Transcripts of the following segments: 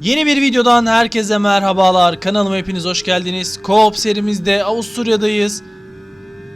Yeni bir videodan herkese merhabalar. Kanalıma hepiniz hoş geldiniz. Co-op serimizde Avusturya'dayız.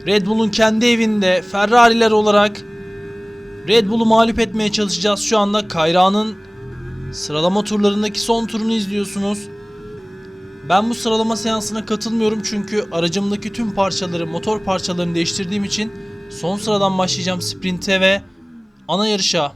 Red Bull'un kendi evinde Ferrari'ler olarak Red Bull'u mağlup etmeye çalışacağız. Şu anda Kayra'nın sıralama turlarındaki son turunu izliyorsunuz. Ben bu sıralama seansına katılmıyorum çünkü aracımdaki tüm parçaları, motor parçalarını değiştirdiğim için son sıradan başlayacağım sprinte ve ana yarışa.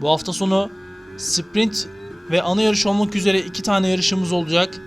Bu hafta sonu sprint ve ana yarış olmak üzere iki tane yarışımız olacak.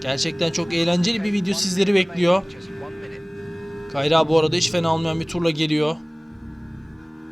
Gerçekten çok eğlenceli bir video sizleri bekliyor. Kayra bu arada hiç fena olmayan bir turla geliyor.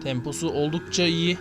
Temposu oldukça iyi.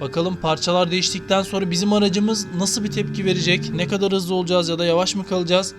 Bakalım parçalar değiştikten sonra bizim aracımız nasıl bir tepki verecek? Ne kadar hızlı olacağız ya da yavaş mı kalacağız?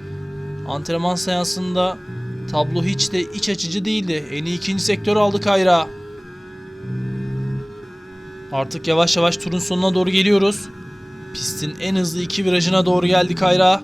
Antrenman seansında tablo hiç de iç açıcı değildi. En iyi ikinci sektör aldı Kayra. Artık yavaş yavaş turun sonuna doğru geliyoruz. Pistin en hızlı iki virajına doğru geldi Kayra.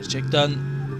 Gerçekten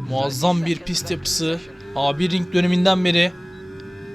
muazzam bir pist yapısı. A1 ring döneminden beri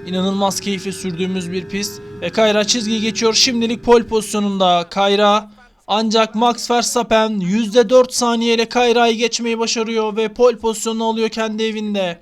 inanılmaz keyifli sürdüğümüz bir pist. Ve Kayra çizgiyi geçiyor. Şimdilik pole pozisyonunda Kayra. Ancak Max Verstappen %4 saniyeyle Kayra'yı geçmeyi başarıyor ve pole pozisyonunu alıyor kendi evinde.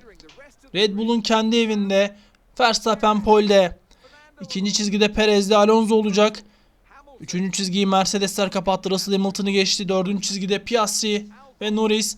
Red Bull'un kendi evinde Verstappen pole'de. İkinci çizgide Perez'de Alonso olacak. Üçüncü çizgiyi Mercedesler kapattı. Russell Hamilton'ı geçti. Dördüncü çizgide Piastri ve Norris.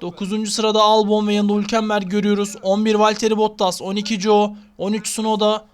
Dokuzuncu sırada Albon ve yanında Hülkenberg görüyoruz. 11 Valtteri Bottas, 12 Joe, 13 Tsunoda,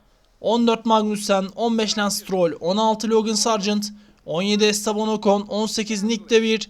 14 Magnussen, 15 Lance Stroll, 16 Logan Sargent, 17 Esteban Ocon, 18 Nick De Vries,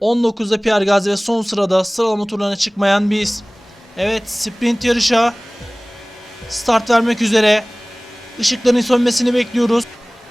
19'da Pierre Gasly ve son sırada sıralama turlarına çıkmayan biz. Evet sprint yarışa start vermek üzere. Işıkların sönmesini bekliyoruz.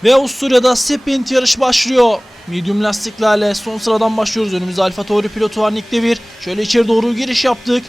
Ve Avusturya'da sprint yarış başlıyor. Medium lastiklerle son sıradan başlıyoruz. Önümüzde Alfa Tauri pilotu var Nick De Vries. Şöyle içeri doğru giriş yaptık.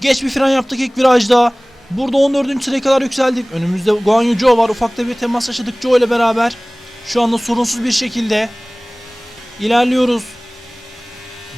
Geç bir fren yaptık ilk virajda. Burada 14. sıraya kadar yükseldik. Önümüzde Guan Yu Zhou var. Ufakta bir temas yaşadık Zhou ile beraber. Şu anda sorunsuz bir şekilde ilerliyoruz.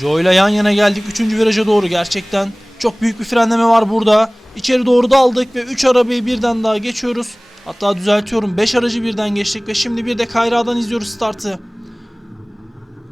Zhou ile yan yana geldik 3. viraja doğru. Gerçekten çok büyük bir frenleme var burada. İçeri doğru daldık ve 3 arabayı birden daha geçiyoruz. Hatta düzeltiyorum 5 aracı birden geçtik ve şimdi bir de Kayra'dan izliyoruz startı.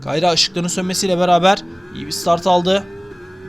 Kayra ışıkların sönmesiyle beraber iyi bir start aldı.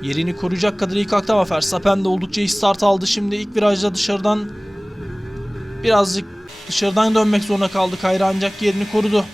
Yerini koruyacak kadar iyi kalktı ama Verstappen de oldukça iyi start aldı. Şimdi ilk virajda dışarıdan birazcık dışarıdan dönmek zorunda kaldı Kayra ancak yerini korudu.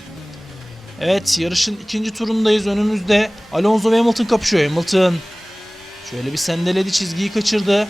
Evet yarışın ikinci turundayız. Önümüzde Alonso ve Hamilton kapışıyor. Hamilton şöyle bir sendeledi çizgiyi kaçırdı.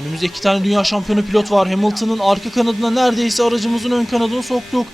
Önümüzde iki tane dünya şampiyonu pilot var. Hamilton'ın arka kanadına neredeyse aracımızın ön kanadını soktuk.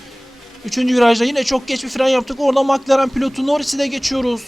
Üçüncü virajda yine çok geç bir fren yaptık. Orada McLaren pilotu Norris'i de geçiyoruz.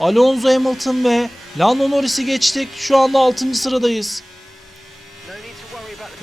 Alonso Hamilton ve Lando Norris'i geçtik. Şu anda 6. sıradayız.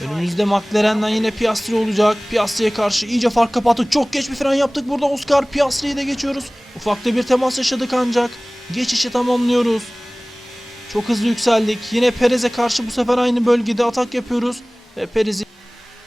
Önümüzde McLaren'den yine Piastri olacak. Piastri'ye karşı iyice fark kapattık. Çok geç bir fren yaptık. Burada Oscar Piastri'yi de geçiyoruz. Ufakta bir temas yaşadık ancak geçişi tamamlıyoruz. Çok hızlı yükseldik. Yine Perez'e karşı bu sefer aynı bölgede atak yapıyoruz. Ve Perez'i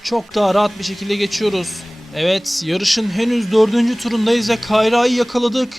çok daha rahat bir şekilde geçiyoruz. Evet yarışın henüz dördüncü turundayız ve Kayra'yı yakaladık.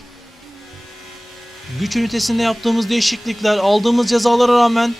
Güç ünitesinde yaptığımız değişiklikler, aldığımız cezalara rağmen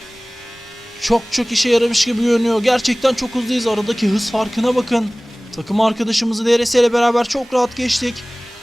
çok çok işe yaramış gibi görünüyor. Gerçekten çok hızlıyız. Aradaki hız farkına bakın. Takım arkadaşımızı DRS ile beraber çok rahat geçtik.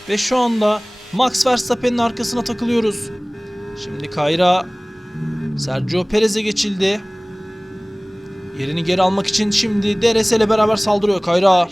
Ve şu anda Max Verstappen'in arkasına takılıyoruz. Şimdi Kayra Sergio Perez'e geçildi. Yerini geri almak için şimdi DRS ile beraber saldırıyor Kayra.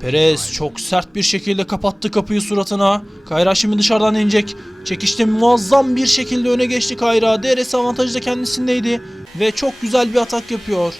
Perez çok sert bir şekilde kapattı kapıyı suratına. Kayra şimdi dışarıdan inecek. Çekişte muazzam bir şekilde öne geçti Kayra. DRS avantajı da kendisindeydi. Ve çok güzel bir atak yapıyor.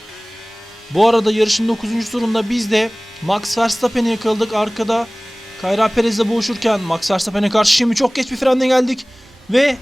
Bu arada yarışın 9. turunda biz de Max Verstappen'i yakaladık arkada. Kayra Perez'le boğuşurken Max Verstappen'e karşı şimdi çok geç bir frenle geldik. Ve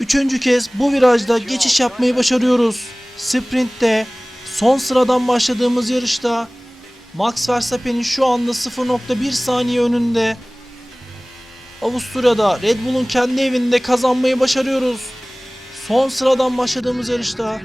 Üçüncü kez bu virajda geçiş yapmayı başarıyoruz. Sprint'te son sıradan başladığımız yarışta Max Verstappen'in şu anda 0.1 saniye önünde. Avusturya'da Red Bull'un kendi evinde kazanmayı başarıyoruz. Son sıradan başladığımız yarışta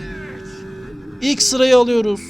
ilk sırayı alıyoruz.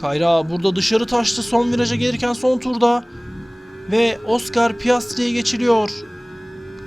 Kayra burada dışarı taştı son viraja gelirken son turda ve Oscar Piastri'ye geçiliyor.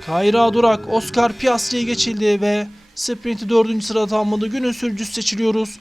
Kayra Durak, Oscar Piastri'ye geçildi ve sprinti 4. sırada tamamladı. Günün sürücüsü seçiliyoruz.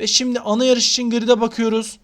Ve şimdi ana yarış için grid'e bakıyoruz.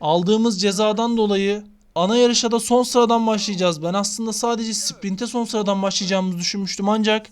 Aldığımız cezadan dolayı ana yarışa da son sıradan başlayacağız. Ben aslında sadece sprinte son sıradan başlayacağımızı düşünmüştüm ancak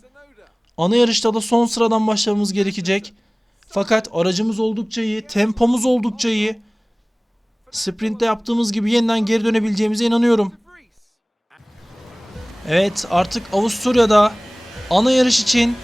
ana yarışta da son sıradan başlamamız gerekecek. Fakat aracımız oldukça iyi, tempomuz oldukça iyi. Sprintte yaptığımız gibi yeniden geri dönebileceğimize inanıyorum. Evet artık Avusturya'da ana yarış için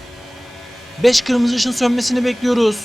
5 kırmızı ışın sönmesini bekliyoruz.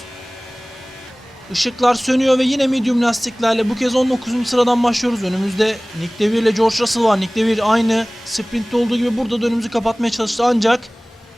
Işıklar sönüyor ve yine medium lastiklerle bu kez 19. sıradan başlıyoruz. Önümüzde Nick DeVere ile George Russell var. Nick DeVere aynı sprintte olduğu gibi burada da önümüzü kapatmaya çalıştı ancak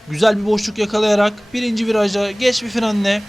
güzel bir boşluk yakalayarak birinci virajda geç bir frenle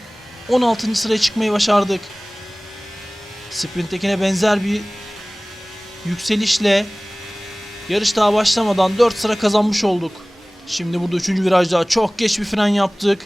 16. sıraya çıkmayı başardık. Sprint'tekine benzer bir yükselişle yarış daha başlamadan 4 sıra kazanmış olduk. Şimdi burada 3. virajda çok geç bir fren yaptık.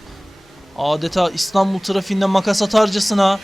Adeta İstanbul trafiğinde makas atarcasına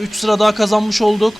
3 sıra daha kazanmış olduk.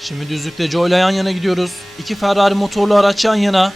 Şimdi düzlükte Joe ile yan yana gidiyoruz. İki Ferrari motorlu araç yan yana.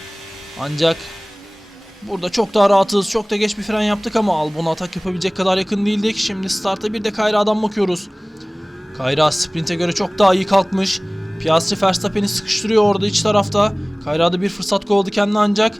Ancak burada çok daha rahatız. Çok da geç bir fren yaptık ama Albon'a atak yapabilecek kadar yakın değildik. Şimdi starta bir de Kayra'dan bakıyoruz. Kayra sprinte göre çok daha iyi kalkmış. Piastri Verstappen'i sıkıştırıyor orada iç tarafta. Kayra da bir fırsat kovaladı kendine ancak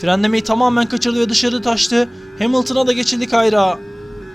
frenlemeyi tamamen kaçırdı ve dışarı taştı. Hamilton'a da geçildi Kayra.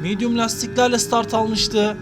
Medium lastiklerle start almıştı.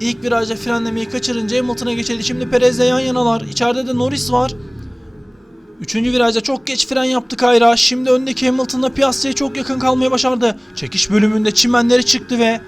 İlk virajda frenlemeyi kaçırınca Hamilton'a geçildi. Şimdi Perez'le yan yanalar. İçeride de Norris var. Üçüncü virajda çok geç fren yaptı Kayra. Şimdi öndeki Hamilton'la Piastri'ye çok yakın kalmayı başardı. Çekiş bölümünde çimenleri çıktı ve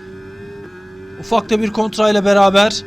ufak da bir kontrayla beraber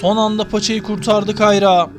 son anda paçayı kurtardı Kayra.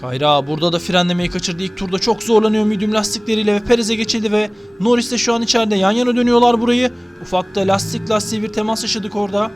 Kayra burada da frenlemeyi kaçırdı. İlk turda çok zorlanıyor medium lastikleriyle ve Perez'e geçildi ve Norris de şu an içeride. Yan yana dönüyorlar burayı. Ufakta lastik lastiği bir temas yaşadık orada.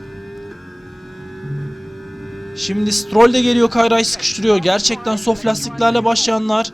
Şimdi Stroll de geliyor Kayra'yı sıkıştırıyor. Gerçekten soft lastiklerle başlayanlar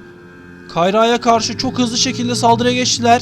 Kayra'ya karşı çok hızlı şekilde saldırıya geçtiler.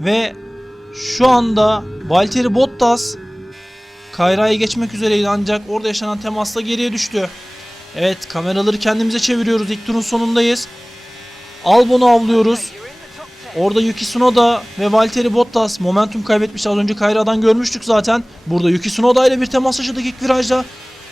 Ve şu anda Valtteri Bottas Kayra'yı geçmek üzereydi ancak orada yaşanan temasla geriye düştü. Evet kameraları kendimize çeviriyoruz. İlk turun sonundayız. Albon'u avlıyoruz. Orada Yuki Tsunoda ve Valtteri Bottas momentum kaybetmiş. Az önce Kayra'dan görmüştük zaten. Burada Yuki Tsunoda ile bir temas yaşadık ilk virajda.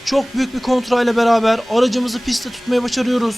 Çok büyük bir kontra ile beraber aracımızı pistte tutmayı başarıyoruz.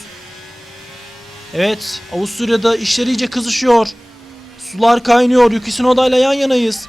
Evet Avusturya'da işler iyice kızışıyor. Sular kaynıyor. Yuki Tsunoda ile yan yanayız.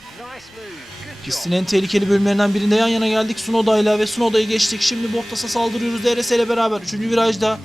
Pistin en tehlikeli bölümlerinden birinde yan yana geldik Sunoda'yla ve Sunoda'yı geçtik. Şimdi Bottas'a saldırıyoruz DRS ile beraber. Üçüncü virajda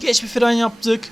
geç bir fren yaptık.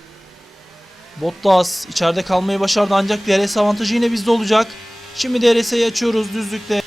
Bottas içeride kalmayı başardı ancak DRS avantajı yine bizde olacak. Şimdi DRS'yi açıyoruz düzlükte.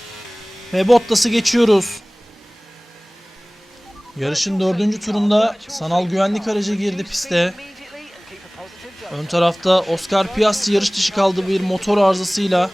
Ve Bottas'ı geçiyoruz. Yarışın dördüncü turunda sanal güvenlik aracı girdi piste. Ön tarafta Oscar Piastri yarış dışı kaldı bir motor arızasıyla.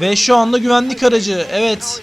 Ve şu anda güvenlik aracı. Evet.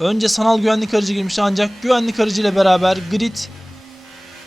Önce sanal güvenlik aracı girmişti ancak güvenlik aracı ile beraber grid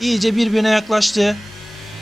iyice birbirine yaklaştı.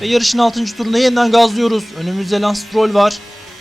Ve yarışın 6. turunda yeniden gazlıyoruz. Önümüzde Lance Stroll var.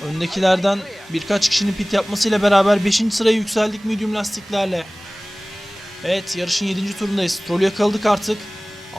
Öndekilerden birkaç kişinin pit yapmasıyla beraber 5. sıraya yükseldik medium lastiklerle. Evet yarışın 7. turundayız. Stroll'ü yakaladık artık.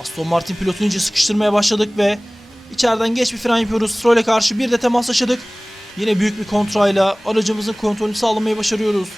Aston Martin pilotunu iyice sıkıştırmaya başladık ve içeriden geç bir fren yapıyoruz. Stroll'e karşı bir de temas yaşadık. Yine büyük bir kontrayla aracımızın kontrolünü sağlamayı başarıyoruz.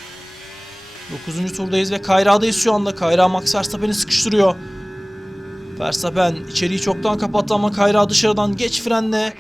9. turdayız ve Kayra'dayız şu anda. Kayra Max Verstappen'i sıkıştırıyor. Verstappen içeriği çoktan kapattı ama Kayra dışarıdan geç frenle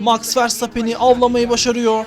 Max Verstappen'i avlamayı başarıyor.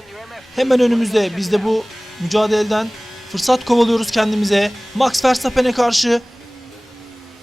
Hemen önümüzde biz de bu mücadeleden fırsat kovalıyoruz kendimize. Max Verstappen'e karşı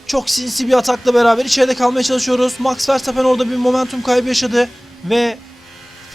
çok sinsi bir atakla beraber içeride kalmaya çalışıyoruz. Max Verstappen orada bir momentum kaybı yaşadı ve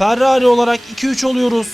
Ferrari olarak 2-3 oluyoruz.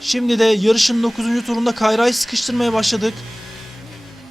Şimdi de yarışın 9. turunda Kayra'yı sıkıştırmaya başladık.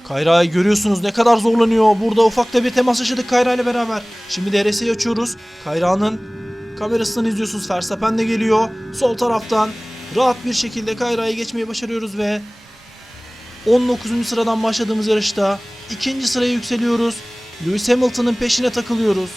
Kayra'yı görüyorsunuz ne kadar zorlanıyor. Burada ufakta bir temas yaşadık Kayra ile beraber. Şimdi DRS'yi açıyoruz. Kayra'nın kamerasından izliyorsunuz. Verstappen de geliyor. Sol taraftan rahat bir şekilde Kayra'yı geçmeyi başarıyoruz ve 19. sıradan başladığımız yarışta ikinci sıraya yükseliyoruz. Lewis Hamilton'ın peşine takılıyoruz.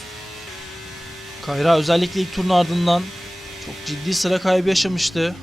Kayra özellikle ilk turun ardından çok ciddi sıra kaybı yaşamıştı.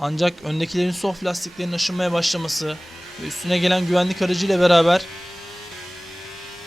Ancak öndekilerin soft lastiklerin aşınmaya başlaması ve üstüne gelen güvenlik aracıyla beraber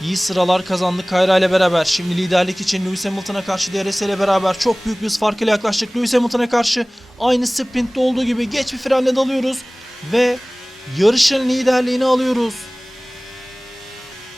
iyi sıralar kazandık Kayra ile beraber. Şimdi liderlik için Lewis Hamilton'a karşı DRS ile beraber çok büyük bir fark ile yaklaştık. Lewis Hamilton'a karşı aynı sprintte olduğu gibi geç bir frenle dalıyoruz ve yarışın liderliğini alıyoruz.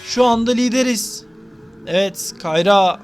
Şu anda lideriz. Evet Kayra.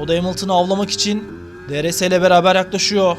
O da Hamilton'ı avlamak için DRS ile beraber yaklaşıyor.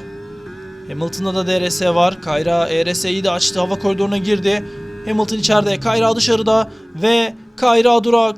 Hamilton'da da DRS var. Kayra ERS'yi de açtı. Hava koridoruna girdi. Hamilton içeride. Kayra dışarıda. Ve Kayra durak.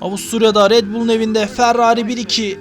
Avusturya'da Red Bull'un evinde Ferrari 1-2.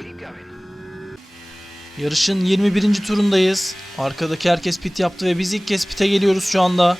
Yarışın 21. turundayız. Arkadaki herkes pit yaptı ve biz ilk kez pite geliyoruz şu anda.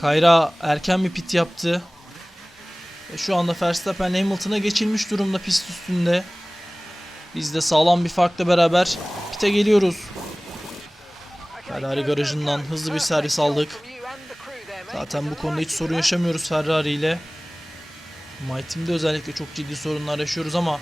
Kayra erken bir pit yaptı. Ve şu anda Verstappen Hamilton'a geçilmiş durumda pist üstünde. Biz de sağlam bir farkla beraber pite geliyoruz. Ferrari garajından hızlı bir servis aldık. Zaten bu konuda hiç sorun yaşamıyoruz Ferrari ile. My Team'de özellikle çok ciddi sorunlar yaşıyoruz ama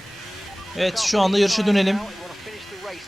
Evet şu anda yarışa dönelim.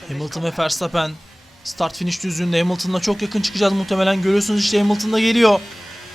Hamilton ve Verstappen start finish düzlüğünde Hamilton'la çok yakın çıkacağız muhtemelen. Görüyorsunuz işte Hamilton da geliyor.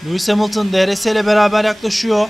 Lewis Hamilton DRS ile beraber yaklaşıyor.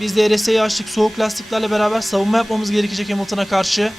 Biz DRS'yi açtık. Soğuk lastiklerle beraber savunma yapmamız gerekecek Hamilton'a karşı.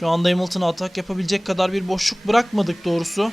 Şu anda Hamilton'a atak yapabilecek kadar bir boşluk bırakmadık doğrusu.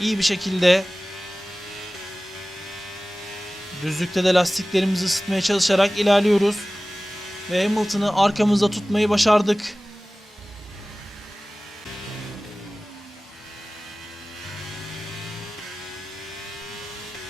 İyi bir şekilde düzlükte de lastiklerimizi ısıtmaya çalışarak ilerliyoruz. Ve Hamilton'ı arkamızda tutmayı başardık.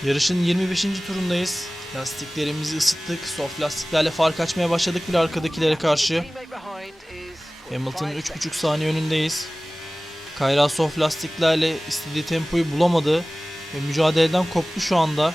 Yarışın 25. turundayız. Lastiklerimizi ısıttık. Soft lastiklerle fark açmaya başladık bile arkadakilere karşı. Hamilton'ın 3,5 saniye önündeyiz. Kayra soft lastiklerle istediği tempoyu bulamadı ve mücadeleden koptu şu anda.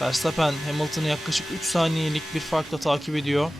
Verstappen Hamilton'ı yaklaşık 3 saniyelik bir farkla takip ediyor.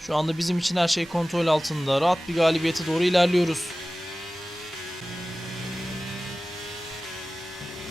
Şu anda bizim için her şey kontrol altında. Rahat bir galibiyete doğru ilerliyoruz.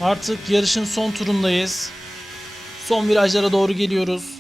Artık yarışın son turundayız. Son virajlara doğru geliyoruz.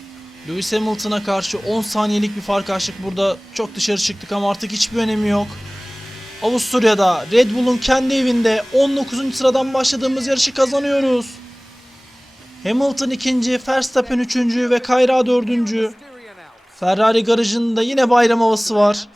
Lewis Hamilton'a karşı 10 saniyelik bir fark açtık. Burada çok dışarı çıktık ama artık hiçbir önemi yok. Avusturya'da Red Bull'un kendi evinde 19. sıradan başladığımız yarışı kazanıyoruz. Hamilton ikinci, Verstappen üçüncü ve Kayra dördüncü. Ferrari garajında yine bayram havası var.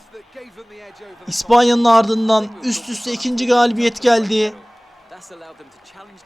İspanya'nın ardından üst üste ikinci galibiyet geldi.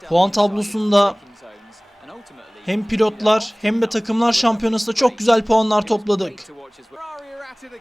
Puan tablosunda Hem pilotlar hem de takımlar şampiyonasında çok güzel puanlar topladık.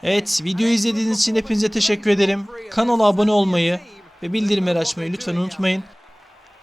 Evet videoyu izlediğiniz için hepinize teşekkür ederim. Kanala abone olmayı ve bildirimleri açmayı lütfen unutmayın.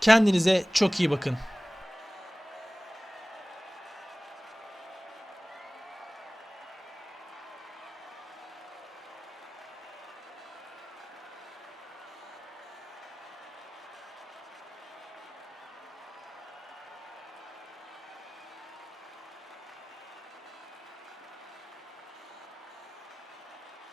Kendinize çok iyi bakın.